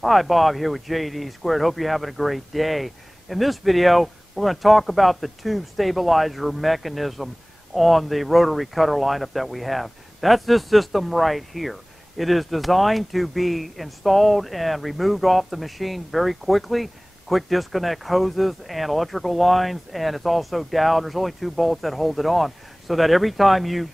Hi, Bob here with JD Squared. Hope you're having a great day. In this video, we're going to talk about the tube stabilizer mechanism on the rotary cutter lineup that we have. That's this system right here. It is designed to be installed and removed off the machine very quickly. Quick disconnect hoses and electrical lines, and it's also doweled. There's only two bolts that hold it on, so that every time you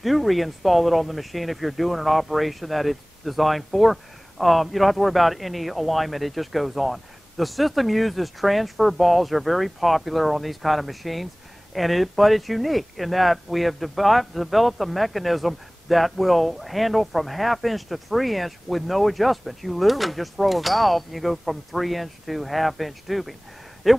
do reinstall it on the machine, if you're doing an operation that it's designed for, um, you don't have to worry about any alignment. It just goes on. The system uses transfer balls. They're very popular on these kind of machines, and it, but it's unique in that we have de developed a mechanism that will handle from half inch to three inch with no adjustments. You literally just throw a valve and you go from three inch to half inch tubing. It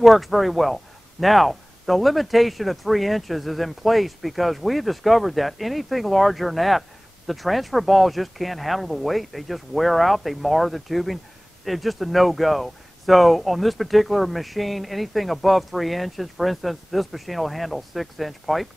works very well. Now, the limitation of three inches is in place because we have discovered that anything larger than that the transfer balls just can't handle the weight. They just wear out. They mar the tubing. It's just a no-go. So on this particular machine, anything above three inches, for instance, this machine will handle six-inch pipe.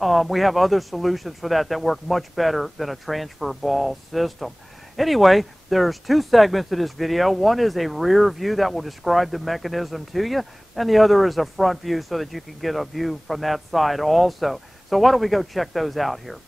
Um, we have other solutions for that that work much better than a transfer ball system. Anyway, there's two segments to this video. One is a rear view that will describe the mechanism to you, and the other is a front view so that you can get a view from that side also. So why don't we go check those out here.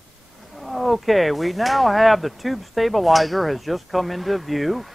Okay, we now have the tube stabilizer has just come into view.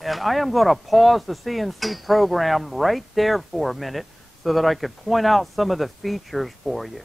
And I am going to pause the CNC program right there for a minute so that I could point out some of the features for you.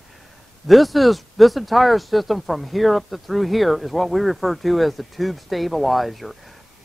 This is this entire system from here up to through here is what we refer to as the tube stabilizer.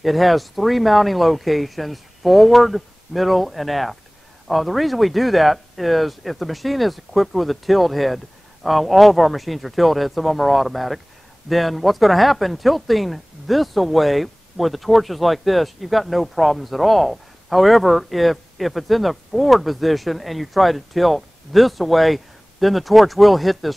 It has three mounting locations, forward, middle, and aft. Uh, the reason we do that is if the machine is equipped with a tilt head, uh, all of our machines are tilt head, some of them are automatic, then what's going to happen, tilting this away where the torch is like this, you've got no problems at all. However, if, if it's in the forward position and you try to tilt this away, then the torch will hit this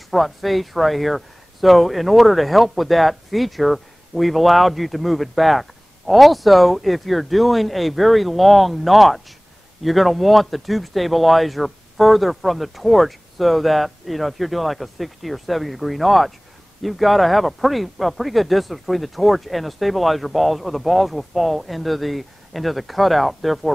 front face right here. So in order to help with that feature, we've allowed you to move it back. Also, if you're doing a very long notch, you're going to want the tube stabilizer further from the torch so that, you know, if you're doing like a 60 or 70 degree notch, you've got to have a pretty, a pretty good distance between the torch and the stabilizer balls or the balls will fall into the, into the cutout, therefore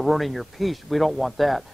ruining your piece. We don't want that.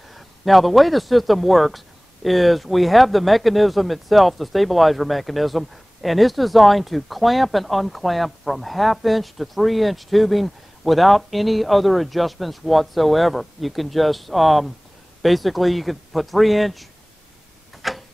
Now, the way the system works is we have the mechanism itself, the stabilizer mechanism, and it's designed to clamp and unclamp from half inch to three inch tubing without any other adjustments whatsoever. You can just, um, basically, you could put three inch,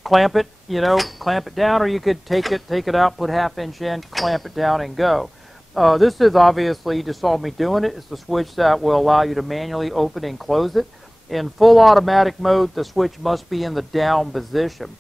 clamp it, you know, clamp it down, or you could take it, take it out, put half inch in, clamp it down, and go. Uh, this is obviously, you just saw me doing it. It's the switch that will allow you to manually open and close it. In full automatic mode, the switch must be in the down position.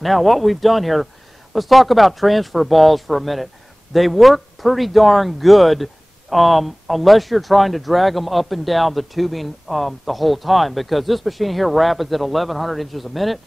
Now, what we've done here, let's talk about transfer balls for a minute. They work pretty darn good um, unless you're trying to drag them up and down the tubing um, the whole time because this machine here rapids at 1100 inches a minute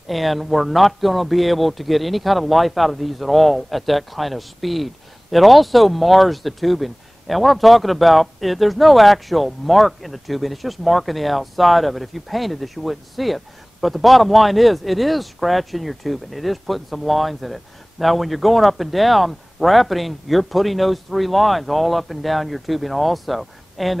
and we're not going to be able to get any kind of life out of these at all at that kind of speed. It also mars the tubing. And what I'm talking about, is there's no actual mark in the tubing. It's just marking the outside of it. If you painted this, you wouldn't see it. But the bottom line is, it is scratching your tubing. It is putting some lines in it. Now, when you're going up and down, rapiding, you're putting those three lines all up and down your tubing also. And,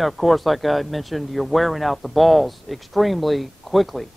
of course, like I mentioned, you're wearing out the balls extremely quickly.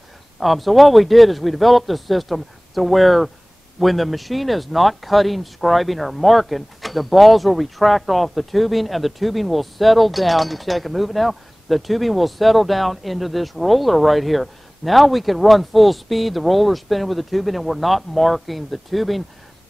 Um, so what we did is we developed a system to where when the machine is not cutting, scribing, or marking, the balls will retract off the tubing and the tubing will settle down. You see I can move it now? The tubing will settle down into this roller right here. Now we can run full speed, the roller spinning with the tubing, and we're not marking the tubing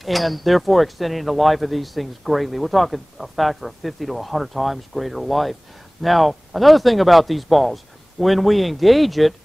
and therefore extending the life of these things greatly. We're talking a factor of 50 to 100 times greater life. Now, another thing about these balls, when we engage it,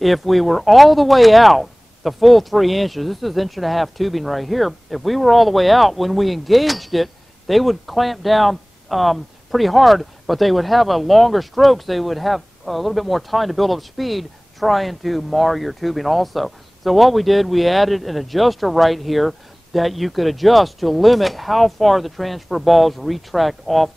if we were all the way out, the full three inches, this is inch and a half tubing right here, if we were all the way out, when we engaged it, they would clamp down um, pretty hard, but they would have a longer strokes. They would have a little bit more time to build up speed trying to mar your tubing also. So what we did, we added an adjuster right here that you could adjust to limit how far the transfer balls retract off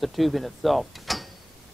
the tubing itself.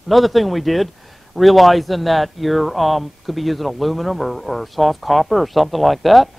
Another thing we did realizing that you um, could be using aluminum or, or soft copper or something like that.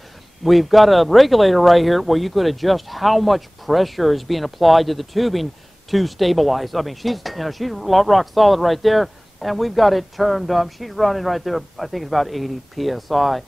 We've got a regulator right here where you could adjust how much pressure is being applied to the tubing to stabilize. I mean, she's you know she's rock solid right there. and we've got it turned, um, she's running right there, I think it's about 80 PSI.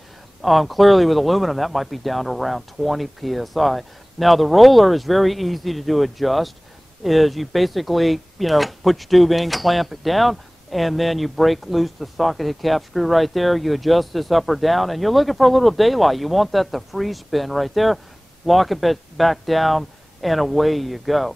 Um, clearly with aluminum, that might be down to around 20 PSI. Now the roller is very easy to do adjust. Is you basically, you know, put your tube in, clamp it down, and then you break loose the socket head cap screw right there. You adjust this up or down, and you're looking for a little daylight. You want that to free spin right there. Lock it back down, and away you go.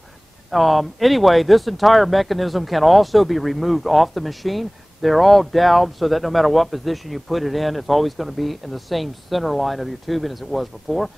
Um, anyway, this entire mechanism can also be removed off the machine. They're all doweled so that no matter what position you put it in, it's always going to be in the same center line of your tubing as it was before.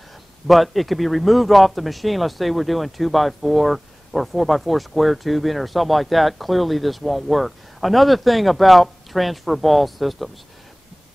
But it could be removed off the machine. Let's say we're doing 2x4 or 4x4 square tubing or something like that. Clearly this won't work. Another thing about transfer ball systems,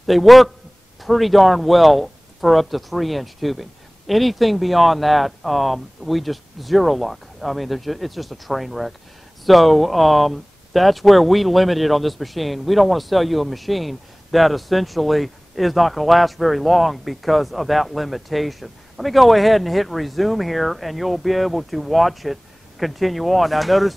they work pretty darn well for up to 3-inch tubing. Anything beyond that, um, we just zero luck. I mean, just, it's just a train wreck. So um, that's where we limited on this machine. We don't want to sell you a machine that essentially is not going to last very long because of that limitation. Let me go ahead and hit resume here and you'll be able to watch it continue on. Now notice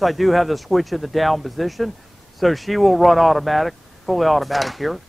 I do have the switch in the down position, so she will run automatic, fully automatic here.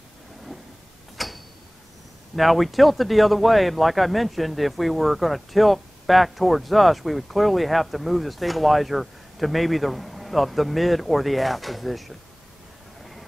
Now we tilted the other way, and like I mentioned, if we were going to tilt back towards us, we would clearly have to move the stabilizer to maybe the, uh, the mid or the aft position.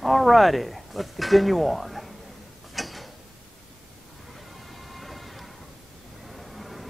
Alrighty, let's continue on.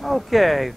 Okay,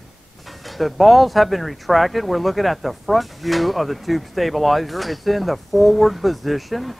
the balls have been retracted. We're looking at the front view of the tube stabilizer. It's in the forward position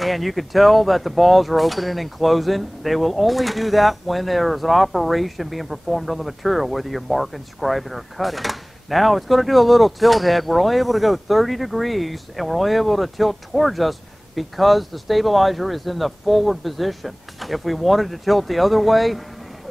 and you can tell that the balls are opening and closing. They will only do that when there's an operation being performed on the material, whether you're marking, scribing, or cutting. Now it's going to do a little tilt head. We're only able to go 30 degrees, and we're only able to tilt towards us because the stabilizer is in the forward position. If we wanted to tilt the other way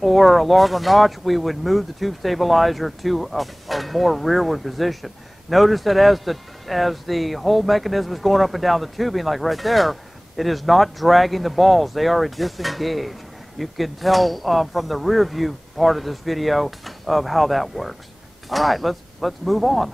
or a longer notch, we would move the tube stabilizer to a, a more rearward position. Notice that as the as the whole mechanism is going up and down the tubing, like right there, it is not dragging the balls. They are disengaged. You can tell um, from the rear view part of this video of how that works. All right, let's, let's move on.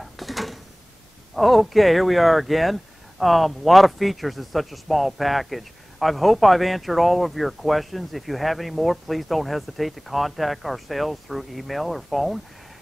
Okay, here we are again. Um, a lot of features in such a small package. I hope I've answered all of your questions. If you have any more, please don't hesitate to contact our sales through email or phone.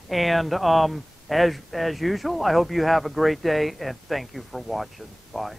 And um, as, as usual, I hope you have a great day and thank you for watching. Bye.